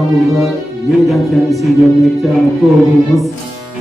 İstanbul'da yeniden kendisini görmekte mutlu olduğumuz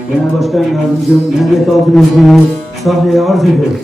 Genel Başkan Yardımcım Mehmet Altınözgü'yü sahneye arz ediyorum.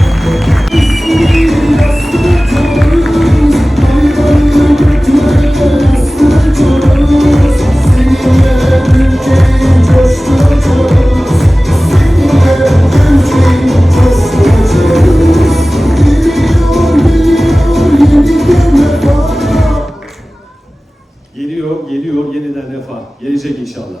Gelecek inşallah.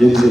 Gelecek.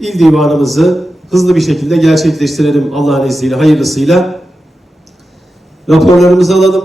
İl divanımızı hızlı bir şekilde gerçekleştirelim Allah'ın izniyle, hayırlısıyla. Raporlarımızı alalım.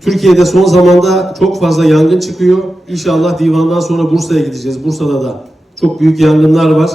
Türkiye'de son zamanda çok fazla yangın çıkıyor. İnşallah divandan sonra Bursa'ya gideceğiz. Bursa'da da çok büyük yangınlar var.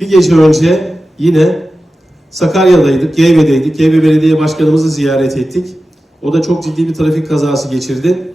Bir gece önce yine Sakarya'daydık, Geyve'deydik. Geyve Belediye Başkanımızı ziyaret ettik. O da çok ciddi bir trafik kazası geçirdi.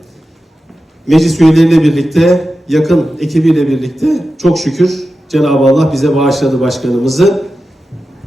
Meclis üyeleriyle birlikte, yakın ekibiyle birlikte çok şükür Cenab-ı Allah bize bağışladı başkanımızı.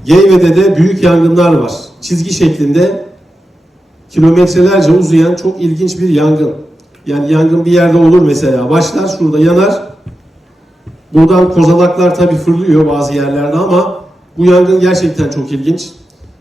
Geyve'de de büyük yangınlar var. Çizgi şeklinde kilometrelerce uzayan çok ilginç bir yangın. Yani yangın bir yerde olur mesela. Başlar şurada yanar. Buradan kozalaklar tabii fırlıyor bazı yerlerde ama bu yangın gerçekten çok ilginç.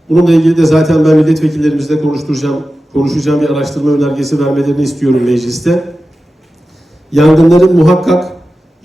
Bununla ilgili de zaten ben milletvekillerimizle konuşturacağım, konuşacağım bir araştırma önergesi vermelerini istiyorum mecliste. Yangınların muhakkak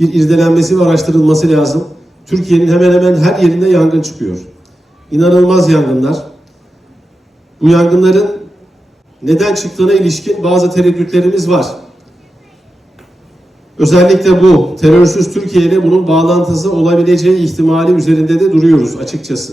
bir irdelenmesi ve araştırılması lazım. Türkiye'nin hemen hemen her yerinde yangın çıkıyor. İnanılmaz yangınlar. Bu yangınların neden çıktığına ilişkin bazı tereddütlerimiz var. Özellikle bu terörsüz Türkiye ile bunun bağlantısı olabileceği ihtimali üzerinde de duruyoruz açıkçası.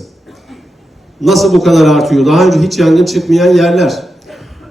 Nasıl bu kadar artıyor? Daha önce hiç yangın çıkmayan yerler.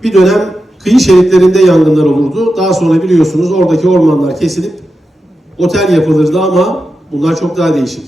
Bir dönem kıyı şeritlerinde yangınlar olurdu. Daha sonra biliyorsunuz oradaki ormanlar kesilip otel yapılırdı ama bunlar çok daha değişik.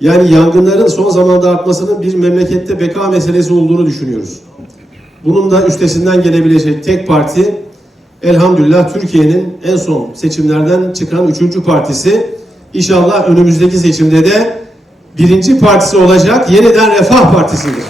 Yani yangınların son zamanda artmasının bir memlekette beka meselesi olduğunu düşünüyoruz. Bunun da üstesinden gelebilecek tek parti elhamdülillah Türkiye'nin en son seçimlerden çıkan üçüncü partisi. İnşallah önümüzdeki seçimde de birinci partisi olacak yeniden Refah Partisi'dir.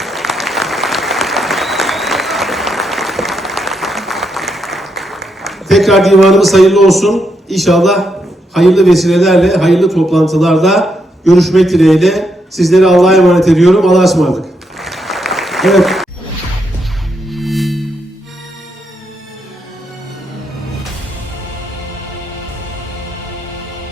Tekrar divanımız hayırlı olsun. İnşallah hayırlı vesilelerle, hayırlı toplantılarda görüşmek dileğiyle sizleri Allah'a emanet ediyorum. Allah'a ısmarladık. Evet,